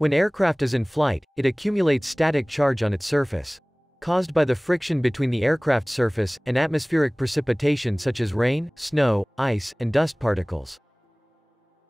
When aircraft is in flight, it accumulates static charge on its surface. Caused by the friction between the aircraft surface and atmospheric precipitation such as rain, snow, ice, and dust particles.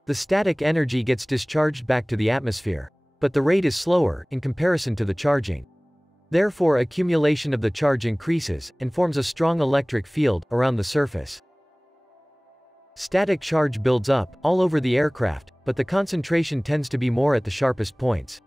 The static energy gets discharged back to the atmosphere. But the rate is slower, in comparison to the charging. Therefore accumulation of the charge increases, and forms a strong electric field, around the surface. Static charge builds up, all over the aircraft, but the concentration tends to be more at the sharpest points.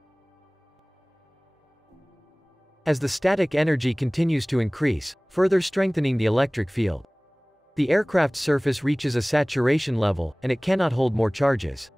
As the static energy continues to increase, further strengthening the electric field. The aircraft's surface reaches a saturation level, and it cannot hold more charges.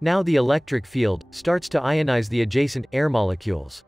Now the electric field starts to ionize the adjacent air molecules.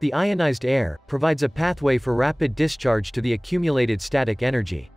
The ionized air provides a pathway for rapid discharge to the accumulated static energy.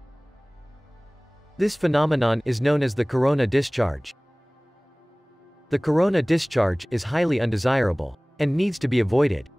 This phenomenon is known as the corona discharge. The corona discharge is highly undesirable and needs to be avoided.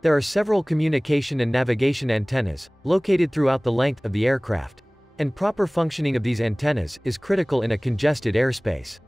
There are several communication and navigation antennas located throughout the length of the aircraft. And proper functioning of these antennas is critical in a congested airspace.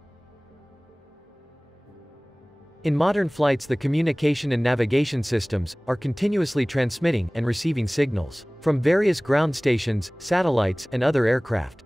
In modern flights the communication and navigation systems are continuously transmitting and receiving signals from various ground stations, satellites, and other aircraft.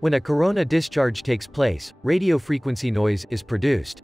When a corona discharge takes place, radio frequency noise is produced.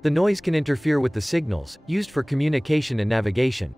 The noise can interfere with the signals, used for communication and navigation.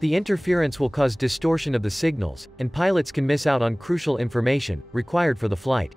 The interference will cause distortion of the signals, and pilots can miss out on crucial information, required for the flight.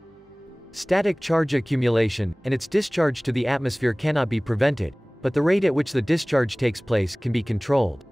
Static charge accumulation, and its discharge to the atmosphere cannot be prevented, but the rate at which the discharge takes place can be controlled.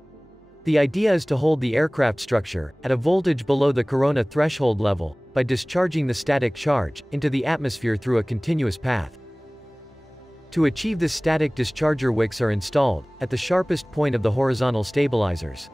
The idea is to hold the aircraft structure, at a voltage below the corona threshold level, by discharging the static charge, into the atmosphere through a continuous path. To achieve this static discharger wicks are installed, at the sharpest point of the horizontal stabilizers.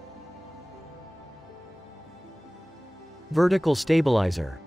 Vertical stabilizer.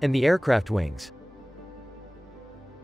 And the aircraft wings.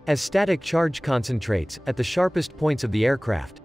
As static charge concentrates, at the sharpest points of the aircraft.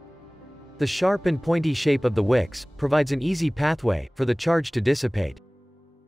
The sharp and pointy shape of the wicks, provides an easy pathway, for the charge to dissipate.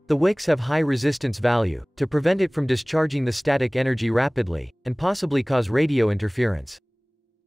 The wicks have high resistance value, to prevent it from discharging the static energy rapidly, and possibly cause radio interference.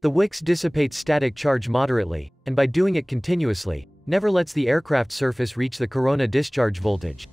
The wicks dissipate static charge moderately, and by doing it continuously, never lets the aircraft surface reach the corona discharge voltage.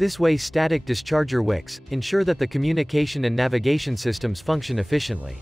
This way static discharger wicks ensure that the communication and navigation systems function efficiently.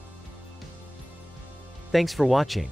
Thanks for watching.